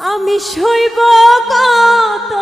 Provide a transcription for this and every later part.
আমি সইব কত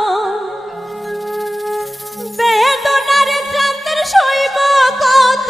বেদনার চাঁদের সইব কত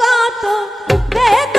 কত বেদনার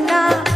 না।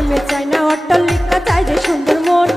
প্রেমে চাই না অট্টালিকা চাই যে সুন্দর মন।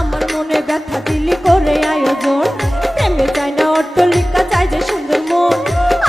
আমার মনে ব্যথা দিলি করে আয়োজন। প্রেমে চাই না অট্টালিকা চাই যে সুন্দর মন।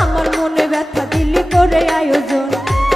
আমার মনে ব্যথা দিলি করে আয়োজন।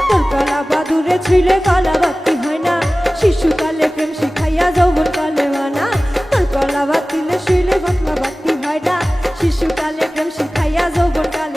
তোর গলা বাদুরে ছুঁলে গলা বাতি হয় না। শিশুকালে প্রেম শিখাইয়া যৌবন কালে মানা। তোর গলা বাতিলে শুইলে বাতি হয় না। শিশুকালে প্রেম শিখাইয়া যৌবন কালে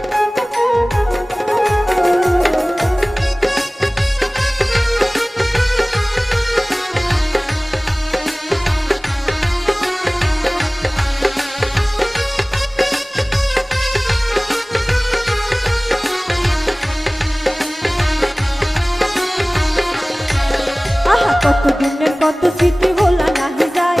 কত স্মৃতি ভোলা নাহি যায়।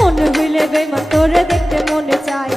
মনে হইলে বেমা তোরে দেখতে মনে চায়।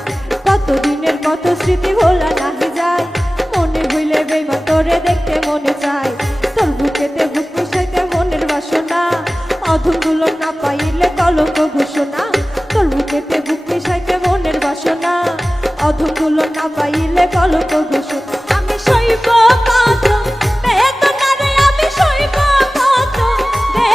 কত দিনের কত স্মৃতি ভোলা নাহি যায়। মনে হইলে বেমা তোরে দেখতে মনে চায়। তোর বুকেতে বুক মিশাইতে মনের বাসনা। অধমগুলো না পাইলে কলঙ্ক ঘোষণা।